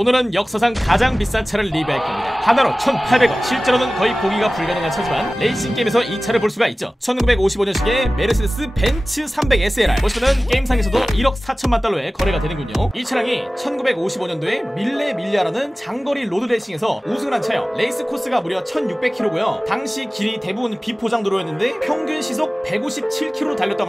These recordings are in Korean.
오늘은 역사상 가장 비싼 차를 리뷰할 겁니다. 한화로 1,800원. 실제로는 거의 보기가 불가능한 차지만 레이싱 게임에서 이 차를 볼 수가 있죠. 1955년식의 메르세데스 벤츠 300 SLR. 보시면은 게임상에서도 1억 4천만 달러에 거래가 되는군요. 이 차량이 1955년도에 밀레 밀리아라는 장거리 로드 레이싱에서 우승을 한 차예요. 레이스 코스가 무려 1,600km고요. 당시 길이 대부분 비포장 도로였는데 평균 시속 157km로 달렸다고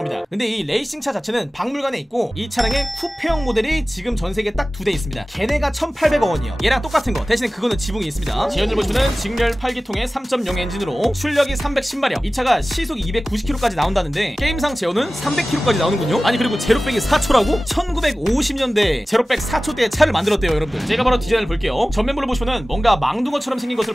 합니다. 근데 이 레이싱 차 자체는 박물관에 있고 이 차량의 쿠페형 모델이 지금 전 세계 딱 두 대 있습니다. 걔네가 1,800원이요. 얘랑 똑같은 거. 대신에 그거는 지붕이 있습니다. 제원을 보시면 직렬 8기통의 3.0 엔진으로 출력이 310마력. 이 차가 시속 290km까지 나온다는데 게임상 제원은 300km까지 나오는군요. 아니 그리고 제로백이 4초라고? 1950년대 제로백 4초대의 차를 만들었대요, 여러분들. 제가 바로 디자인을 볼게요. 전면부를 보시면은 뭔가 망둥어처럼 생긴 것을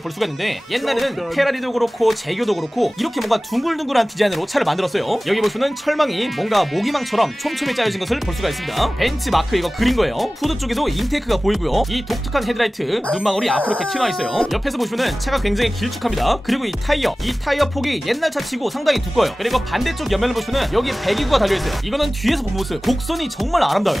볼 수가 있는데 옛날에는 페라리도 그렇고 재규어도 그렇고 이렇게 뭔가 둥글둥글한 디자인으로 차를 만들었어요. 여기 보시면 철망이 뭔가 모기망처럼 촘촘히 짜여진 것을 볼 수가 있습니다. 벤츠 마크 이거 그린 거예요. 후드 쪽에도 intake가 보이고요. 이 독특한 헤드라이트 눈망울이 앞으로 이렇게 튀어나와 있어요. 옆에서 보시면은 차가 굉장히 길쭉합니다. 그리고 이 타이어, 이 타이어 폭이 옛날 차 치고 상당히 두꺼워요. 그리고 반대쪽 옆면을 보시면은 여기 배기구가 달려 있어요. 이거는 뒤에서 본 모습. 곡선이 정말 아름다워요.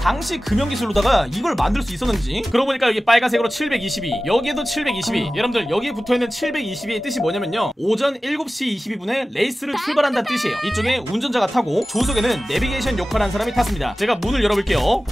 당시 금형 기술로다가 이걸 만들 수 있었는지. 그러고 보니까 여기 빨간색으로 722, 여기에도 722. 여러분들 여기에 붙어 있는 722의 뜻이 뭐냐면요. 오전 7시 22분에 레이스를 출발한다는 뜻이에요. 이쪽에 운전자가 타고 조수석에는 내비게이션 역할을 한 사람이 탔습니다. 제가 문을 열어볼게요.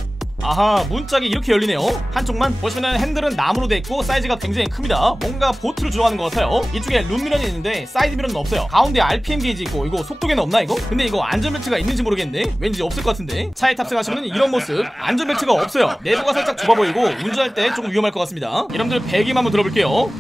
아하 문짝이 이렇게 열리네요. 안쪽을 보시면 핸들은 나무로 돼 있고 사이즈가 굉장히 큽니다. 뭔가 보트를 조종하는 것 같아요. 이쪽에 룸미러는 있는데 사이드 미러는 없어요. 가운데 RPM 게이지 있고 이거 속도계는 없나 이거? 근데 이거 안전벨트가 있는지 모르겠네. 왠지 없을 것 같은데. 차에 탑승하시면 이런 모습. 안전벨트가 없어요. 내부가 살짝 좁아 보이고 운전할 때 조금 위험할 것 같습니다. 여러분들 배기음 한번 들어볼게요. 오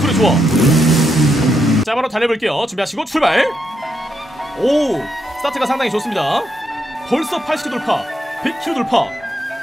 소리 좋아. 자 바로 달려볼게요. 준비하시고 출발. 오 스타트가 상당히 좋습니다 벌써 80km 돌파 100km 돌파.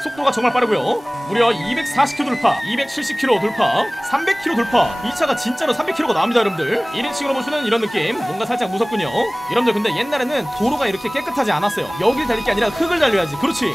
속도가 정말 빠르고요. 무려 240km 돌파 270km 돌파 300km 돌파. 이 차가 진짜로 300km가 나옵니다 여러분들. 1인칭으로 보시면 이런 느낌. 뭔가 살짝 무섭군요. 여러분들 근데 옛날에는 도로가 이렇게 깨끗하지 않았어요. 여길 달릴 게 아니라 흙을 달려야지. 그렇지.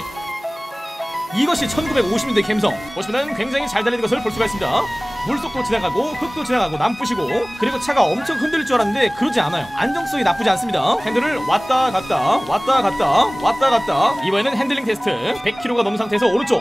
이것이 1950년대 감성. 보시면 굉장히 잘 달리는 것을 볼 수가 있습니다 물속도 지나가고 흙도 지나가고 담 부시고 그리고 차가 엄청 흔들릴 줄 알았는데 그러지 않아요. 안정성이 나쁘지 않습니다. 핸들을 왔다 갔다 왔다 갔다 왔다 갔다. 이번에는 핸들링 테스트. 100km가 넘은 상태에서 오른쪽.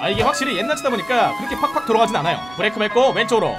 아 이게 확실히 옛날 차다 보니까 그렇게 팍팍 돌아가진 않아요. 브레이크 밟고 왼쪽으로.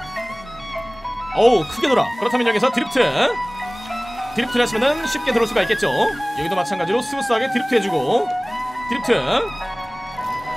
어우 크게 돌아. 그렇다면 여기서 드리프트. 드리프트를 하시면 쉽게 들어올 수가 있겠죠. 여기도 마찬가지로 스무스하게 드리프트 해주고. 드리프트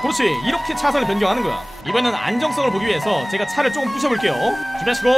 그렇지. 이렇게 차선을 변경하는 거야. 이번에는 안정성을 보기 위해서 제가 차를 조금 부셔볼게요. 준비하시고.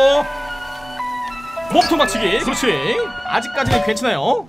몸통 박치기. 그렇지. 아직까지는 괜찮아요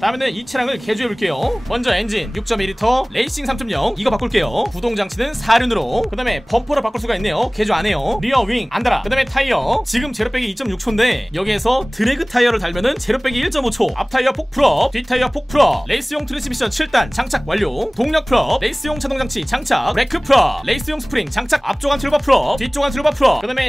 다음에는 이 차량을 개조해볼게요. 먼저 엔진 6.2L 레이싱 3.0 이거 바꿀게요. 구동장치는 4륜으로. 그 다음에 범퍼를 바꿀 수가 있네요. 개조 안해요. rear wing 안 달아. 그 다음에 타이어. 지금 제로백이 2.6초인데 여기에서 드래그 타이어를 달면은 제로백이 1.5초. 앞 타이어 폭 full up 뒤 타이어 폭 full up. 레이스용 트랜스미션 7단 장착 완료. 동력 full up 레이스용 차동장치 장착. 브레이크 full up 레이스용 스프링 장착. 앞쪽 anti-roll bar full up 뒤쪽 anti-roll bar full up. 그 다음에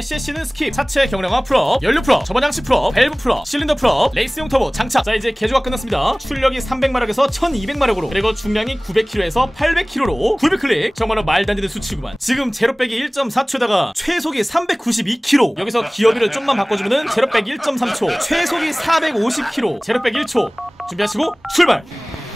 CC는 skip 차체 경량화 full up. 연료 풀업 저번장치 풀업 밸브 풀업 실린더 풀업 레이스용 터보 장착. 자 이제 개조가 끝났습니다 출력이 300마력에서 1200마력으로 그리고 중량이 900kg에서 800kg로 900클릭. 정말로 말도 안 되는 수치구만. 지금 제로백이 1.4초에다가 최속이 392kg 여기서 기어비를 좀만 바꿔주면은 제로백 1.3초 최속이 450kg 제로백 1초. 준비하시고 출발!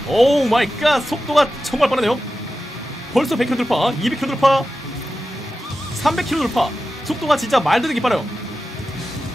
oh my god 속도가 정말 빠르네요. 벌써 100km 돌파 200km 돌파 300km 돌파. 속도가 진짜 말도 되게 빠르요.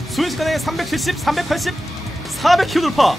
순식간에 370, 380, 400km 돌파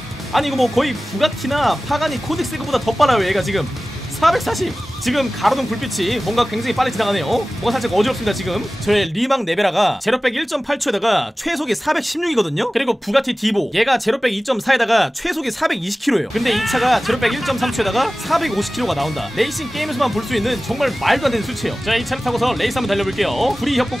아니 이거 뭐 거의 부가티나 파가니 코닉세그보다 더 빨라요 얘가 지금. 440 지금 가로등 불빛이 뭔가 굉장히 빨리 지나가네요. 뭔가 살짝 어지럽습니다 지금. 저의 리막 네베라가 제로백 1.8초에다가 최속이 416이거든요? 그리고 부가티 디보. 얘가 제로백 2.4에다가 최속이 420km예요. 근데 이 차가 제로백 1.3초에다가 450km가 나온다. 레이싱 게임에서만 볼 수 있는 정말 말도 안 되는 수치예요. 자 이 차를 타고서 레이스 한번 달려볼게요. 불이 협곡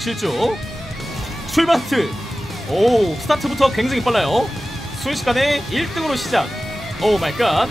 질주. 출발 스트. 오 스타트부터 굉장히 빨라요 순식간에 1등으로 시작. oh my god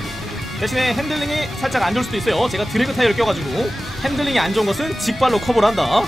대신에 핸들링이 살짝 안 좋을 수도 있어요. 제가 드래그 타이어를 껴가지고 핸들링이 안 좋은 것은 직발로 커버를 한다.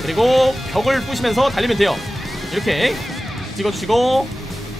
그리고 벽을 부시면서 달리면 돼요. 이렇게 찍어주시고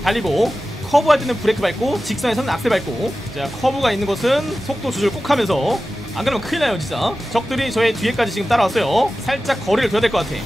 달리고 커브할 때는 브레이크 밟고 직선에서는 악셀 밟고. 자 커브가 있는 것은 속도 조절 꼭 하면서. 안 그러면 큰일 나요 진짜. 적들이 저의 뒤에까지 지금 따라왔어요. 살짝 거리를 둬야 될 것 같아.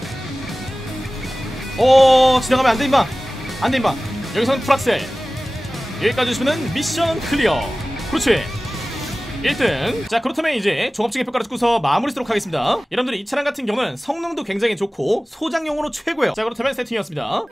어 지나가면 안돼 임마. 안돼 임마. 여기서는 풀악셀 여기까지 주시면 미션 클리어. 그렇지. 1등. 자 그렇다면 이제 종합적인 평가를 듣고서 마무리 쓰도록 하겠습니다. 여러분들 이 차량 같은 경우는 성능도 굉장히 좋고 소장용으로 최고예요. 자 그렇다면 세팅이었습니다